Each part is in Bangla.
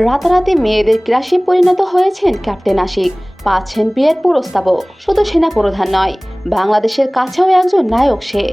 রাতারাতি মেয়েদের ক্রাশে পরিণত হয়েছেন ক্যাপ্টেন আশিক। পাচ্ছেন বিয়ের প্রস্তাবও শুধু সেনা প্রধান নয় বাংলাদেশের কাছেও একজন নায়ক সে।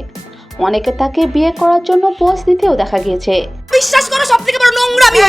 অনেকে তাকে বিয়ে করার জন্য পোস্ট দিতেও দেখা গিয়েছে। বিশ্বাস করো সব থেকে বড় নোংরামি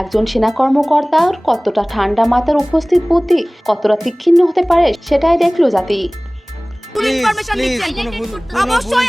একজন সেনা কর্মকর্তার কতটা ঠান্ডা মাথার উপস্থিত বুদ্ধি কতটা তীক্ষ্ণ হতে পারে সেটাই দেখল জাতি।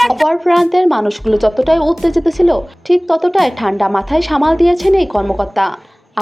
অপর প্রান্তের মানুষগুলো যতটাই উত্তেজিত ছিল ঠিক ততটাই ঠান্ডা মাথায় সামাল দিয়েছেন এই কর্মকর্তা।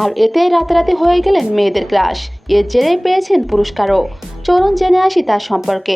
আর এতেই রাতারাতি হয়ে গেলেন মেয়েদের ক্লাস। এর জেরে পেয়েছেন পুরস্কারও। চলুন জেনে আসি তার সম্পর্কে।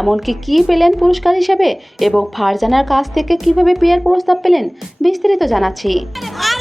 এমনকি কি পেলেন পুরস্কার হিসেবে এবং ফারজানার কাছ থেকে কীভাবে বিয়ের প্রস্তাব পেলেন, বিস্তারিত জানাচ্ছি।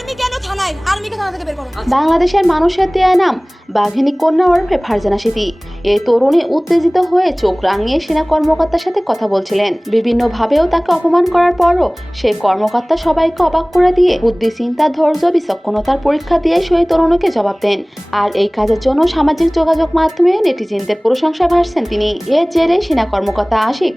আর্মি কেন থানায়? থানা থেকে বের করো বাংলাদেশের মানুষের দেয়া নাম বাঘিনী কন্যা ওরফে ফারজানা স্মৃতি এই তরুণী উত্তেজিত হয়ে চোখ রাঙিয়ে সেনা কর্মকর্তার সাথে কথা বলছিলেন। বিভিন্নভাবেও তাকে অপমান করার পরও সেই কর্মকর্তা সবাইকে অবাক করে দিয়ে বুদ্ধি, চিন্তা, ধৈর্য, বিচক্ষণতার পরীক্ষা দিয়ে সেই তরুণীকে জবাব দেন। আর এই কাজের জন্য সামাজিক যোগাযোগ মাধ্যমে নেটিজেনদের প্রশংসা ভাসছেন তিনি। এর জেরে সেনা কর্মকর্তা আশিক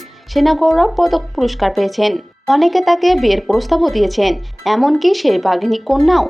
সেনা গৌরব পদক পুরস্কার পেয়েছেন। অনেকে তাকে বিয়ের প্রস্তাবও দিয়েছেন, এমনকি সেই বাঘিনী কন্যাও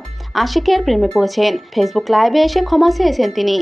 আশিকের প্রেমে পড়েছেন। ফেসবুক লাইভে এসে ক্ষমা চেয়েছেন তিনি।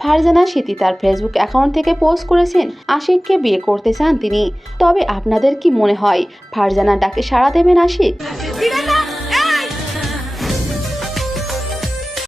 ফারজানা স্মৃতি তার ফেসবুক অ্যাকাউন্ট থেকে পোস্ট করেছেন, আশিককে বিয়ে করতে চান তিনি। তবে আপনাদের কি মনে হয়, ফারজানা ডাকে সাড়া দেবেন আশিক?